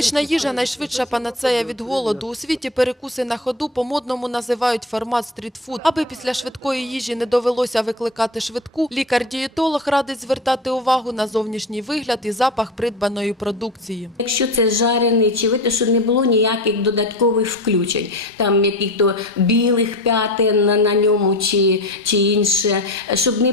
Вулична їжа найшвидша панацея від голоду. У світі перекуси на ходу по-модному називають формат стрітфуд. Аби після швидкої їжі не довелося викликати швидку, лікар-дієтолог радить звертати увагу на зовнішній вигляд і запах придбаної продукції. Якщо це жарений чи вите, щоб не було ніяких додаткових включень, там яких-то білих п'ятин на, на ньому чи, чи інше, щоб не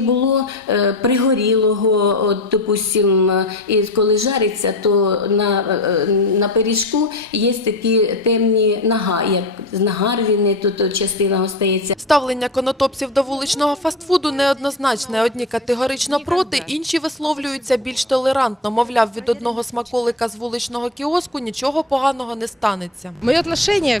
було е, пригорілого, от, допустим, е, і коли жариться, то на, е, на пиріжку є такі темні нага, як нагарвіни, тут частина остається. Ставлення конотопців до вуличного фастфуду неоднозначне. Одні категорично проти, інші висловлюються більш толерантно. Мовляв, від одного смаколика з вуличного кіоску нічого поганого не станеться. Мое отношение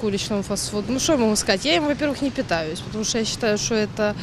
к уличному фастфуду, ну что я могу сказать, я им, во-первых, не питаюсь, потому что я считаю, что это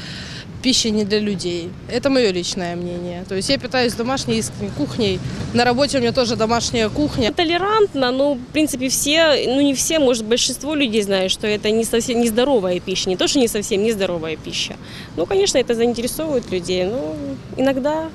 пища не для людей. Это мое личное мнение. То есть я питаюсь домашней искренней кухней. На работе у меня тоже домашняя кухня. Толерантно, но в принципе все, ну не все, может большинство людей знают, что это не совсем нездоровая пища. Не то, что не совсем нездоровая пища. Ну, конечно, это заинтересовывает людей, но иногда,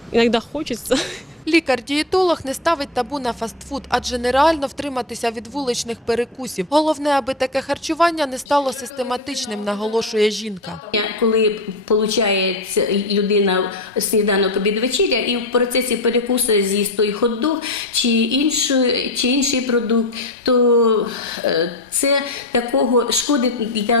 иногда хочется. Лікар-дієтолог не ставить табу на фастфуд, адже нереально втриматися від вуличних перекусів. Головне, аби таке харчування не стало систематичним, наголошує жінка. Коли получає людина сніданок обід вечеря і в процесі перекусу з'їсть той хот-дог чи, іншу, чи інший продукт, то е, це такого шкоди для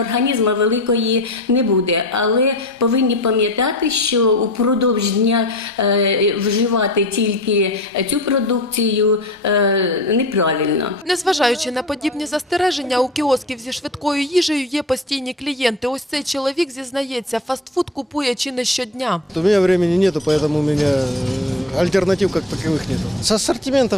організму великої не буде. Але повинні пам'ятати, що упродовж дня е, вживати тільки цю продукцію е, неправильно. Незважаючи на подібні застереження, у кіосків зі швидкою їжею є постійні клієнти. Ось цей чоловік зізнається, фастфуд купує чи не щодня. У меня времени нету, поэтому у меня э, альтернатив как таковых нету. С ассортимента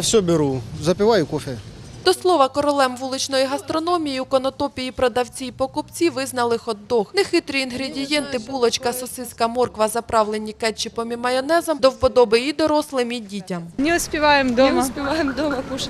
все беру, запиваю кофе. До слова, королем вуличної гастрономії у конотопії продавці і покупці визнали хот-дог. Нехитрі інгредієнти, булочка, сосиска, морква, заправлені кетчупом і майонезом до вподоби і дорослим, і дітям. Не успеваем дома. Не успеваем дома кушать.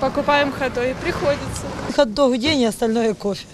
Покупаем хотой, приходится. Хот-дог день, остальное кофе.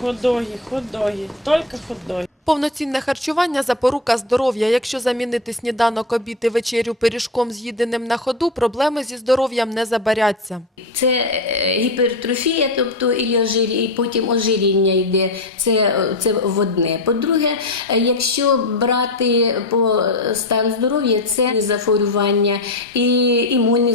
Хот-доги, хот-доги, только хот-доги. Повноцінне харчування – запорука здоров'я. Якщо замінити сніданок, обід і вечерю пиріжком з'їденим на ходу, проблеми зі здоров'ям не забаряться. Це е, гіпертрофія, тобто і, потім ожиріння йде. Це, е, це в одне. По-друге, е, якщо брати по стан здоров'я, це захворювання і імунні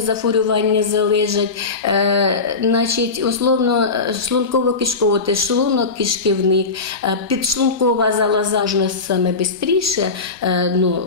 захворювання залежать. Е, значить, условно, е, шлунково-кишково, це шлунок, кишківник, е, підшлункова залоза можна саме швидше ну,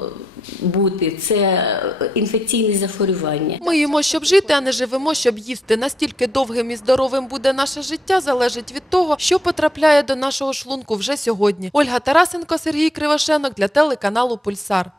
бути. Це е, інфекційні захворювання. Ми їмо, щоб жити, а не живемо, щоб їсти. Настільки довгим і здоровим буде наше життя, залежить від того, що потрапляє до нашого шлунку вже сьогодні. Ольга Тарасенко, Сергій Кривошенок для телеканалу Пульсар.